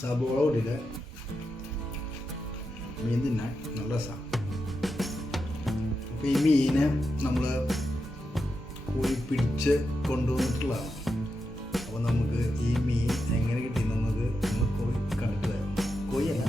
സബോള കൂട്ടിയിട്ട് മീൻ തിന്നാൻ നല്ല രസമാണ് അപ്പോൾ ഈ മീന് നമ്മൾ പോയി പിടിച്ച് കൊണ്ടുവന്നിട്ടുള്ളതാണ്. അപ്പോൾ നമുക്ക് ഈ മീൻ എങ്ങനെ കിട്ടി നമുക്ക് നമ്മൾ പോയി കണ്ടിട്ട് വരാം. കോയല്ല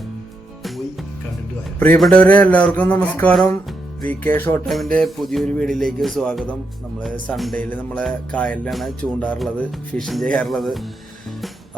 പോയി കണ്ടിട്ട് വരാം. പ്രിയപ്പെട്ടവരെ എല്ലാവർക്കും നമസ്കാരം. വി കെ ഷോർട്ട് ടൈമിന്റെ പുതിയൊരു വീഡിയോയിലേക്ക് സ്വാഗതം. നമ്മൾ സൺഡേയിൽ നമ്മളെ കായലിലാണ് ചൂണ്ടാറുള്ളത് ഫിഷിങ് ചെയ്യാറുള്ളത്.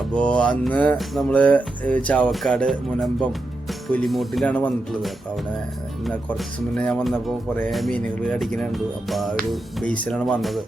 അപ്പോൾ അന്ന് നമ്മൾ ചാവക്കാട് മുനമ്പം പുലിമൂട്ടിലാണ് വന്നിട്ടുള്ളത്. അപ്പോൾ അവിടെ കുറച്ച് ദിവസം മുന്നേ ഞാൻ വന്നപ്പോൾ കുറേ മീനുകൾ അടിക്കുന്നുണ്ട് അപ്പോൾ ആ ഒരു ബേസിലാണ് വന്നത്.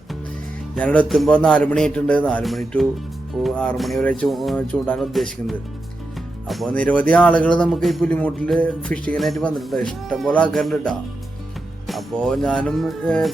ഞാനിവിടെ എത്തുമ്പോൾ നാല് മണി ആയിട്ടുണ്ട് നാല് മണി ടു ആറ് മണി വരെ ചൂണ്ടാൻ ഉദ്ദേശിക്കുന്നത്. അപ്പോൾ നിരവധി ആളുകൾ നമുക്ക് ഈ പുലിമൂട്ടിൽ ഫിഷിങ്ങിനായിട്ട് വന്നിട്ടുണ്ട്. ഇഷ്ടംപോലെ ആൾക്കാരുണ്ട് കേട്ടോ. അപ്പോൾ ഞാനും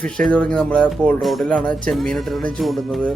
ഫിഷ് ചെയ്ത് തുടങ്ങി. നമ്മളെ പോൾ റോഡിലാണ് ചെമ്മീൻ ഇട്ടിട്ടാണ് ചൂണ്ടുന്നത്.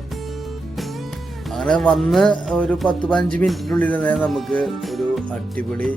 അങ്ങനെ വന്ന് ഒരു പത്ത് പതിനഞ്ച് മിനിറ്റിനുള്ളിൽ തന്നെ നമുക്ക് ഒരു അടിപൊളി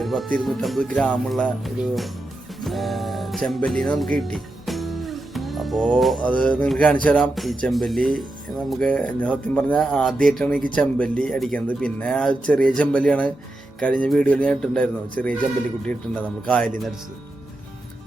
ഒരു പത്ത് ഇരുന്നൂറ്റമ്പത് ഗ്രാമുള്ള ഒരു ചെമ്പല്ലി നമുക്ക് കിട്ടി. അപ്പോൾ അത് നിങ്ങൾക്ക് കാണിച്ചു തരാം. ഈ ചെമ്പല്ലി നമുക്ക് ഞാൻ സത്യം പറഞ്ഞാൽ ആദ്യമായിട്ടാണ് എനിക്ക് ചെമ്പല്ലി അടിക്കുന്നത്. പിന്നെ ആ ചെറിയ ചെമ്പല്ലിയാണ് കഴിഞ്ഞ വീഡിയോയിൽ ഞാൻ ഇട്ടിട്ടുണ്ടായിരുന്നു. ചെറിയ ചെമ്പല്ലി കുട്ടി ഇട്ടിട്ടുണ്ടായിരുന്നു. നമ്മൾ കായലിൽ നിന്ന് അടിച്ചത്.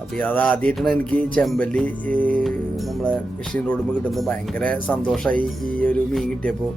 അപ്പോൾ അത് ആദ്യമായിട്ടാണ് എനിക്ക് ചെമ്പല്ലി നമ്മളെ ഫിഷിംഗ് റോഡുമ്പോൾ കിട്ടുന്നത്. ഭയങ്കര സന്തോഷമായി ഈ ഒരു മീൻ കിട്ടിയപ്പോൾ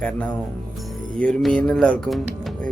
കാരണം ഈ ഒരു മീൻ എല്ലാവർക്കും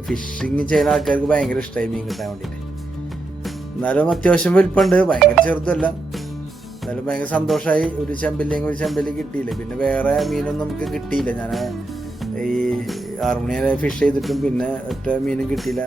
ഫിഷിങ് ചെയ്യുന്ന ആൾക്കാർക്ക് ഭയങ്കര ഇഷ്ടമായി മീൻ കിട്ടാൻ വേണ്ടിയിട്ട് എന്നാലും അത്യാവശ്യം വലിപ്പമുണ്ട്. ഭയങ്കര ചെറുതല്ല. എന്നാലും ഭയങ്കര സന്തോഷമായി ഒരു ചെമ്പല്ലിയും ഒരു ചെമ്പല്ലി കിട്ടിയില്ല? പിന്നെ വേറെ മീനൊന്നും നമുക്ക് കിട്ടിയില്ല. ഞാൻ ഈ ആറുമണി വരെ ഫിഷ് ചെയ്തിട്ടും പിന്നെ ഒറ്റ മീനും കിട്ടിയില്ല.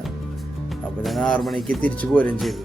അപ്പോൾ ഞാൻ ആറുമണിക്ക് തിരിച്ചു പോരുകയും ചെയ്തു.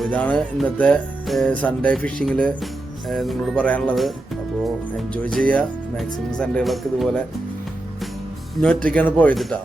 അപ്പോൾ ഇതാണ് ഇന്നത്തെ സൺഡേ ഫിഷിങ്ങിൽ നിങ്ങളോട് പറയാനുള്ളത്. അപ്പോൾ എൻജോയ് ചെയ്യുക മാക്സിമം സൺഡേകളൊക്കെ ഇതുപോലെ ഒറ്റയ്ക്കാണ് പോയത് കേട്ടോ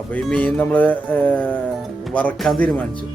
അപ്പോൾ ഈ മീൻ നമ്മൾ വറക്കാൻ തീരുമാനിച്ചു.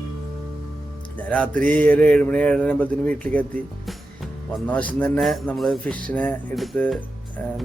ഞാൻ രാത്രി ഒരു ഏഴ് മണി ഏഴര ആകുമ്പോഴത്തേന് വീട്ടിലേക്ക് എത്തി. വന്ന വശം തന്നെ നമ്മൾ ഫിഷിനെ എടുത്ത്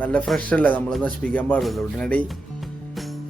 നല്ല ഫ്രഷ് അല്ല. നമ്മൾ നശിപ്പിക്കാൻ പാടില്ല ഉടനടി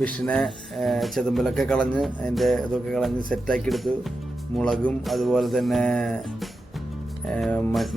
ഫിഷിനെ ചെതുമ്പലൊക്കെ കളഞ്ഞ് അതിന്റെ ഇതൊക്കെ കളഞ്ഞ് സെറ്റാക്കി എടുത്തു. മുളകും അതുപോലെ തന്നെ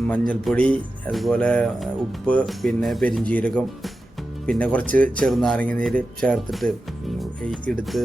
മഞ്ഞൾപ്പൊടി അതുപോലെ ഉപ്പ് പിന്നെ പെരിഞ്ചീരകം പിന്നെ കുറച്ച് ചെറുനാരങ്ങ നീര് ചേർത്തിട്ട് എടുത്ത്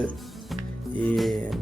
ഈ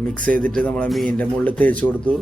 മിക്സ് ചെയ്തിട്ട് നമ്മളെ മീനിന്റെ മുകളിൽ തേച്ച് കൊടുത്തു.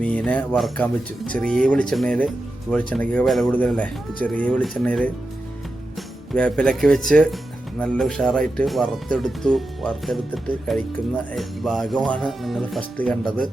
മീനെ വറക്കാൻ വെച്ചു. ചെറിയ വെളിച്ചെണ്ണയിൽ വെളിച്ചെണ്ണയ്ക്കൊക്കെ വില കൂടുതലല്ലേ? ചെറിയ വെളിച്ചെണ്ണയിൽ വേപ്പിലൊക്കെ വെച്ച് നല്ല ഉഷാറായിട്ട് വറുത്തെടുത്തു വറുത്തെടുത്തിട്ട് കഴിക്കുന്ന ഭാഗമാണ് നിങ്ങൾ ഫസ്റ്റ് കണ്ടത്.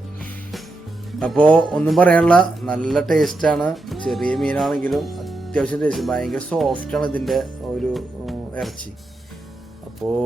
അപ്പോൾ ഒന്നും പറയാനുള്ള നല്ല ടേസ്റ്റാണ് ചെറിയ മീനാണെങ്കിലും അത്യാവശ്യം ടേസ്റ്റ് ഭയങ്കര സോഫ്റ്റാണ് ഇതിന്റെ ഒരു ഇറച്ചി. അപ്പോൾ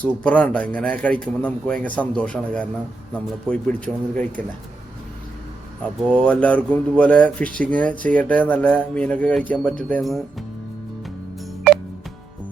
സൂപ്പറാണ് കേട്ടോ ഇങ്ങനെ കഴിക്കുമ്പോൾ നമുക്ക് ഭയങ്കര സന്തോഷമാണ് കാരണം നമ്മൾ പോയി പിടിച്ചോണമെന്ന് കഴിക്കല്ലേ. അപ്പോൾ എല്ലാവർക്കും ഇതുപോലെ ഫിഷിങ് ചെയ്യട്ടെ നല്ല മീനൊക്കെ കഴിക്കാൻ പറ്റട്ടെ എന്ന്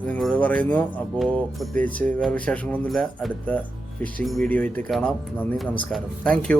നിങ്ങളോട് പറയുന്നു. അപ്പോൾ പ്രത്യേകിച്ച് വേറെ വിശേഷങ്ങളൊന്നുമില്ല. അടുത്ത ഫിഷിംഗ് വീഡിയോ ആയിട്ട് കാണാം. നന്ദി നമസ്കാരം. താങ്ക്